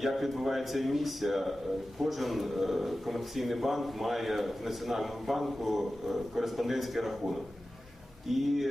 як відбувається емісія, е, кожен е, комерційний банк має в Національному банку е, кореспондентський рахунок. І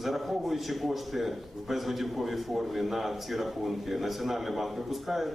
зараховуючи кошти в безготівковій формі на ці рахунки, Національний банк випускає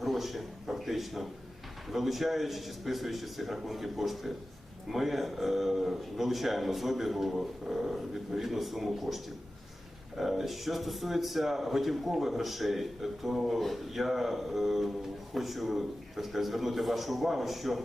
гроші фактично, вилучаючи чи списуючи з цих рахунків кошти, ми вилучаємо з обігу е, відповідну суму коштів. Е, Що стосується готівкових грошей, то я е, хочу так сказати, звернути вашу увагу, що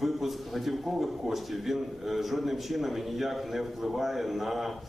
випуск готівкових коштів він е, жодним чином і ніяк не впливає на,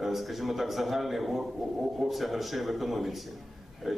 е, скажімо так, загальний обсяг грошей в економіці.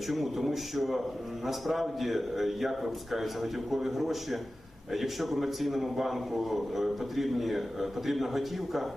Чому? Тому що насправді, як випускаються готівкові гроші, якщо комерційному банку потрібні, потрібна готівка,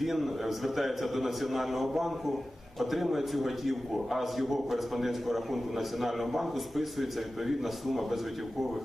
він е, звертається до Національного банку, отримує цю готівку, а з його кореспондентського рахунку Національного банку списується відповідна сума безготівкових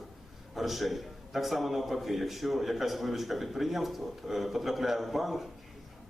грошей. Так само навпаки, якщо якась виручка підприємства е, потрапляє в банк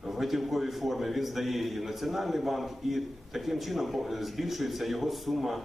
в готівковій формі, він здає її в Національний банк і таким чином збільшується його сума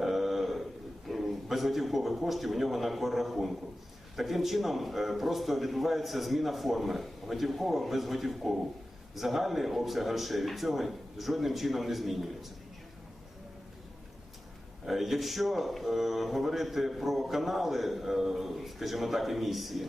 е, безготівкових коштів у нього на коррахунку. Таким чином е, просто відбувається зміна форми готівкова в безготівкову. Загальний обсяг грошей від цього жодним чином не змінюється. Е, Якщо е, говорити про канали, е, скажімо так, емісії,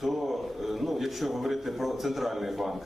то е, ну, якщо говорити про центральний банк,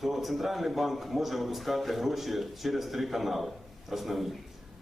то центральний банк може випускати гроші через три канали основні.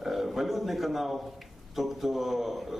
Е, Валютний канал, тобто е,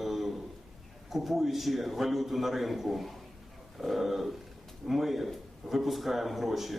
купуючи валюту на ринку, е, ми випускаємо гроші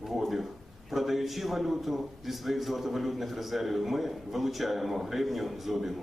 в обіг. Продаючи валюту зі своїх золотовалютних резервів, ми вилучаємо гривню з обігу.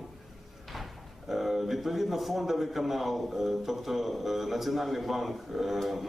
Е, Відповідно, фондовий канал, е, тобто е, Національний банк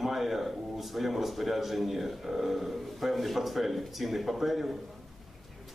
має у своєму розпорядженні певний портфель цінних паперів.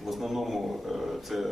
В основному це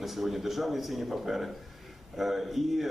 на сьогодні державні цінні папери. І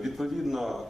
відповідно,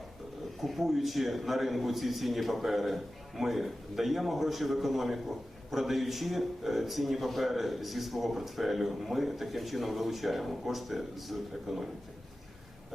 купуючи на ринку ці цінні папери, ми даємо гроші в економіку. Продаючи е, цінні папери зі свого портфелю, ми таким чином вилучаємо кошти з економіки.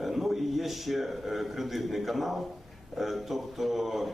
Е, Ну і є ще е, кредитний канал, тобто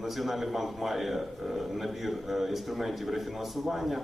Національний банк має набір інструментів рефінансування,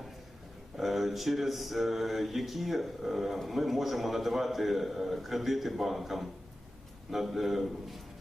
через які ми можемо надавати кредити банкам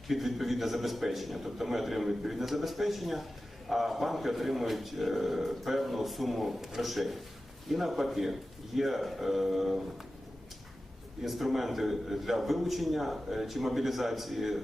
під відповідне забезпечення. Тобто ми отримуємо відповідне забезпечення, а банки отримують е, певну суму грошей. І навпаки, є е, інструменти для вилучення е, чи мобілізації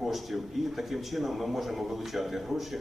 коштів, і таким чином ми можемо вилучати гроші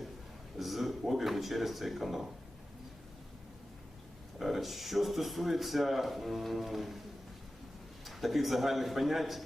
з обігу через цей канал. Що стосується таких загальних понять,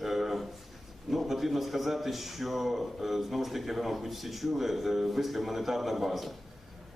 ну, потрібно сказати, що е, знову ж таки, ви, мабуть, всі чули е, вислів монетарна база.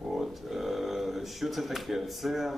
От, е, що це таке? Це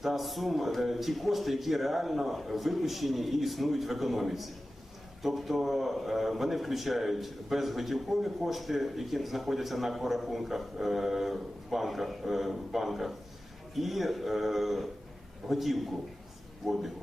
та сума, ті кошти, які реально випущені і існують в економіці. Тобто вони включають безготівкові кошти, які знаходяться на корахунках е, в банках, в банках і готівку в обігу.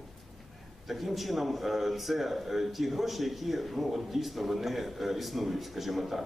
Таким чином, е, це е, ті гроші, які ну, от дійсно вони е, існують, скажімо так.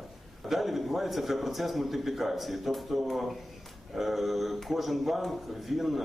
Далі відбувається процес мультиплікації. Тобто кожен банк, він,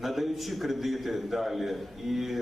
надаючи кредити далі, і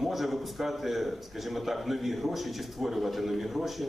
може випускати, скажімо так, нові гроші чи створювати нові гроші.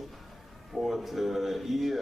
От, і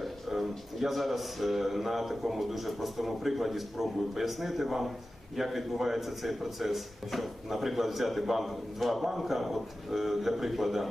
я зараз на такому дуже простому прикладі спробую пояснити вам, як відбувається цей процес. Щоб, наприклад, взяти банк, два банка, от, е, для прикладу,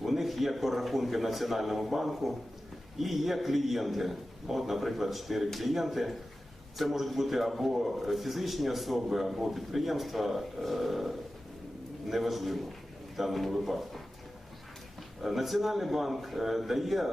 у них є коррахунки в Національному банку і є клієнти. От, наприклад, чотири клієнти. Це можуть бути або фізичні особи, або підприємства, е, неважливо в даному випадку. Е, Національний банк дає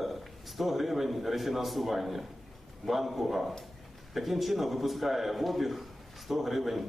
100 гривень рефінансування банку А. Таким чином випускає в обіг 100 гривень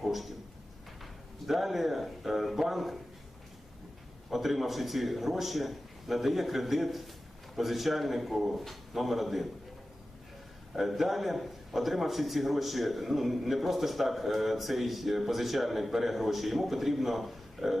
коштів. Далі е, банк, отримавши ці гроші, надає кредит позичальнику номер 1 Е, Далі, отримавши ці гроші, ну не просто ж так е, цей позичальник бере гроші, йому потрібно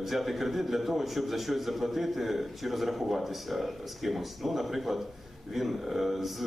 взяти кредит для того, щоб за щось заплатити чи розрахуватися з кимось. Ну, наприклад, він з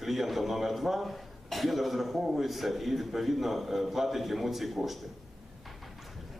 клієнтом номер 2 він розраховується і відповідно е, платить йому ці кошти.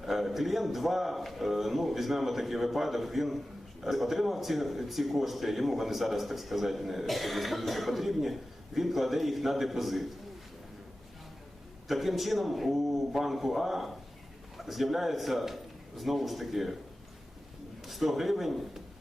Е, Клієнт 2, ну візьмемо такий випадок, він е, отримав ці, ці кошти, йому вони зараз, так сказати, не, не дуже потрібні, він кладе їх на депозит. Таким чином, у банку А з'являється знову ж таки 100 гривень,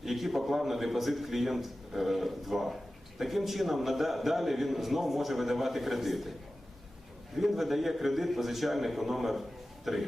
які поклав на депозит клієнт 2. Таким чином, далі він знову може видавати кредити. Він видає кредит позичальнику номер 3. Е,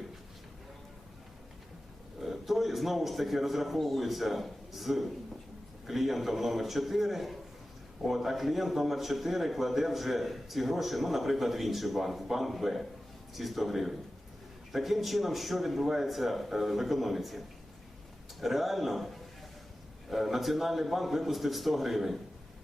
Той знову ж таки розраховується з клієнтом номер 4. От, а клієнт номер 4 кладе вже ці гроші, ну, наприклад, в інший банк, в банк Б, ці 100 гривень. Таким чином, що відбувається е, в економіці? Реально, е, Національний банк випустив 100 гривень,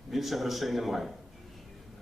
більше грошей немає.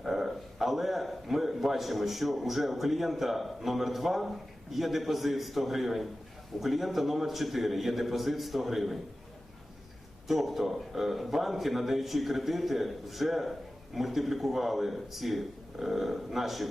Е, Але ми бачимо, що вже у клієнта номер 2 є депозит 100 гривень, у клієнта номер 4 є депозит 100 гривень. Тобто е, банки, надаючи кредити, вже мультиплікували ці е, наші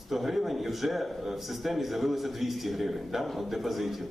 100 гривень. і вже в системі з'явилося 200 гривень да, от депозитів.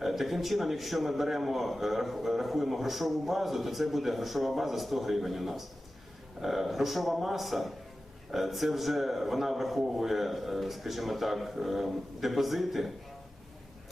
Е, Таким чином, якщо ми беремо, е, рахуємо грошову базу, то це буде грошова база 100 гривень у нас. Е, Грошова маса це вже вона враховує, скажімо так, депозити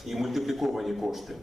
і мультипліковані кошти.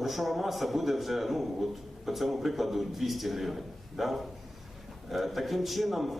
Грошова, маса буде вже, ну от по цьому прикладу, 200 гривень. Да? Таким чином,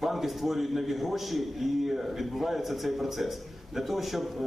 банки створюють нові гроші і відбувається цей процес. Для того, щоб е,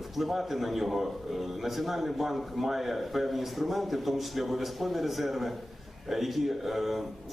впливати на нього, е, Національний банк має певні інструменти, в тому числі обов'язкові резерви, е, які,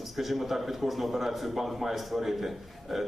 скажімо так, під кожну операцію банк має створити.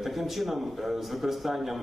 Таким чином, з використанням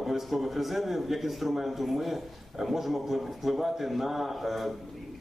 обов'язкових резервів як інструменту, ми можемо вплив- впливати на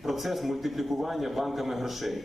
процес мультиплікування банками грошей.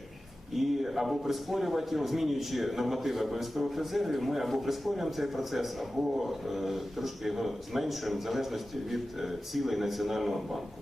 І або прискорювати його, змінюючи нормативи обов'язкових резервів, ми або прискорюємо цей процес, або е, трошки його зменшуємо в залежності від е, цілей Національного банку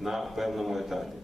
на певному етапі.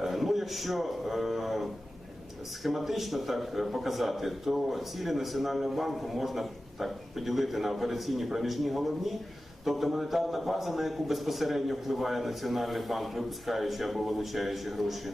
Е, ну, якщо е, схематично так е, показати, то цілі Національного банку можна так поділити на операційні проміжні головні, тобто монетарна база, на яку безпосередньо впливає Національний банк, випускаючи або вилучаючи гроші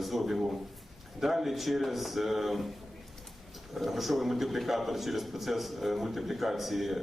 з обігу. Далі через е, е, грошовий мультиплікатор, через процес е, мультиплікації е,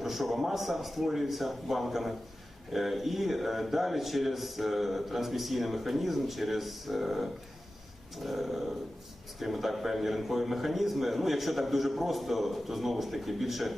грошова маса створюється банками. Е, І е, далі через е, трансмісійний механізм, через е, е, скажімо так, певні ринкові механізми. Ну, якщо так дуже просто, то знову ж таки більше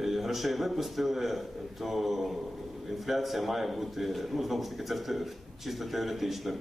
е, грошей випустили, то інфляція має бути, ну знову ж таки, це чисто теоретично.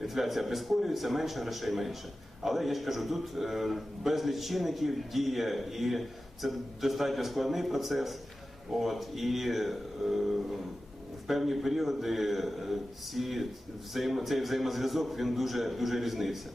Інфляція прискорюється, менше грошей менше. Але я ж кажу, тут е, безліч чинників діє, і це достатньо складний процес. От, і е, в певні періоди е, ці цей взаємозв'язок він дуже, дуже різнився.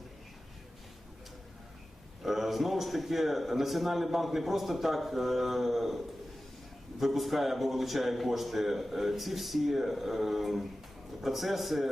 Знову ж таки, Національний банк не просто так випускає або вилучає кошти. Ці всі процеси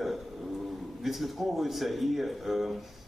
відслідковуються і е,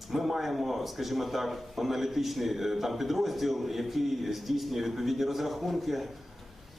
ми маємо, скажімо так, аналітичний е, там підрозділ, який здійснює відповідні розрахунки.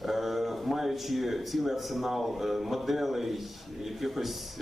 Е, Маючи цілий арсенал моделей, якихось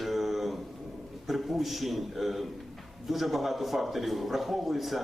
припущень, дуже багато факторів враховується.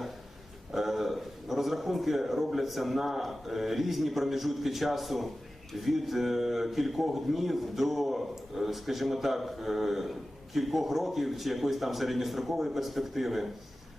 Розрахунки робляться на різні проміжутки часу від кількох днів до, скажімо так, кількох років чи якоїсь там середньострокової перспективи.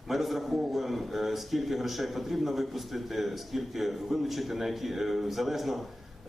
Ми розраховуємо, е, скільки грошей потрібно випустити, скільки вилучити, на які е, залежно,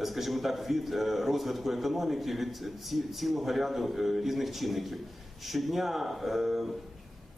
е, скажімо так, від розвитку економіки, від ці- цілого ряду різних чинників. Щодня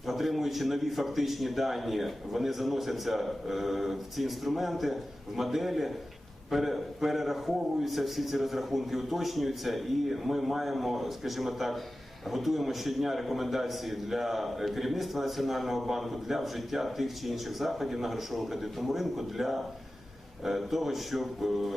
Отримуючи нові фактичні дані, вони заносяться в ці інструменти, в моделі, перераховуються всі ці розрахунки, уточнюються, і ми маємо, скажімо так, готуємо щодня рекомендації для е, керівництва Національного банку для вжиття тих чи інших заходів на грошово-кредитному ринку для е, того, щоб, е,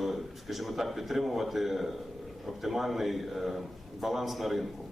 скажімо так, підтримувати оптимальний баланс на ринку.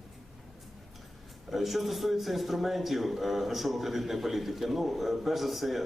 Що стосується інструментів грошово-кредитної політики, ну перш за все,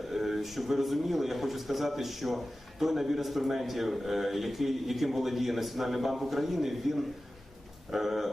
щоб ви розуміли, я хочу сказати, що той набір інструментів, який, яким володіє Національний банк України, він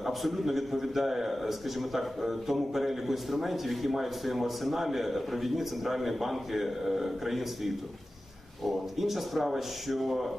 абсолютно відповідає, е, скажімо так, е, тому переліку інструментів, які мають в своєму арсеналі е, провідні центральні банки е, країн світу. От. Інша справа, що,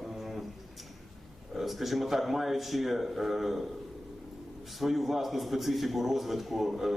е, скажімо так, маючи е, свою власну специфіку розвитку е,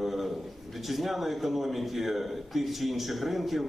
вітчизняної економіки, тих чи інших ринків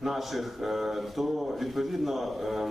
наших, е, то відповідно е,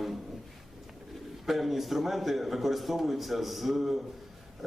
певні інструменти використовуються з, е,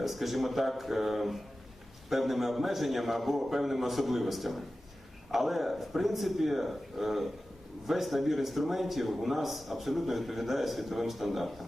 скажімо так, е, певними обмеженнями або певними особливостями. Але в принципі е, весь набір інструментів у нас абсолютно відповідає світовим стандартам.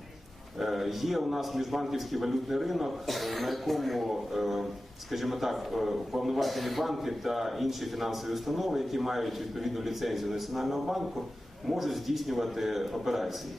Е, Є у нас міжбанківський валютний ринок, е, на якому, е, скажімо так, е, уповноважені банки та інші фінансові установи, які мають відповідну ліцензію Національного банку, можуть здійснювати операції.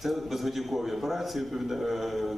Це безготівкові операції е,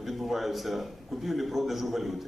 відбуваються купівлі продажу валюти.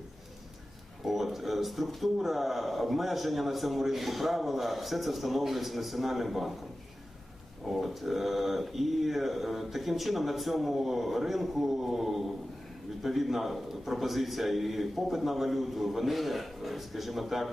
От, е, структура, обмеження на цьому ринку, правила, все це встановлюється Національним банком. От, е, і таким чином на цьому ринку відповідна пропозиція і попит на валюту, вони, скажімо так,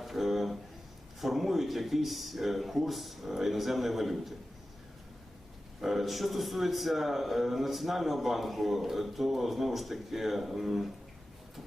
формують якийсь курс іноземної валюти. Е, Що стосується е, Національного банку, е, то знову ж таки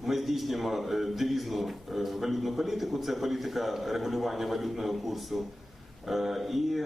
ми здійснюємо девізну е, валютну політику, це політика регулювання валютного курсу. І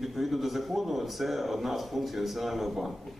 відповідно до закону це одна з функцій Національного банку.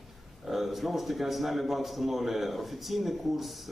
Знову ж таки, Національний банк встановлює офіційний курс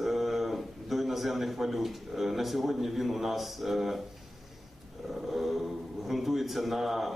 до іноземних валют. На сьогодні він у нас ґрунтується на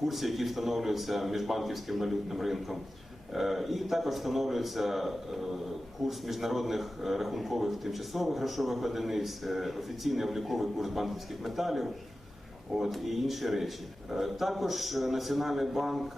курсі, який встановлюється міжбанківським валютним ринком. Е, І також встановлюється е, курс міжнародних е, рахункових тимчасових грошових одиниць, офіційний обліковий курс банківських металів. От і інші речі. Також Національний банк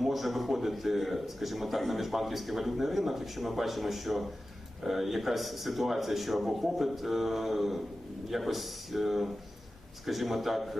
може виходити, скажімо так, на міжбанківський валютний ринок, якщо ми бачимо, що якась ситуація, що або попит якось, скажімо так,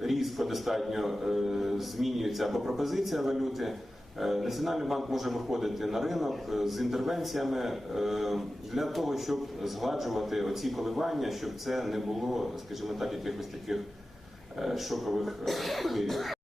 різко достатньо е, змінюється або пропозиція валюти. Е, Національний банк може виходити на ринок е, з інтервенціями е, для того, щоб згладжувати оці коливання, щоб це не було, скажімо так, якихось таких е, шокових е, впливів.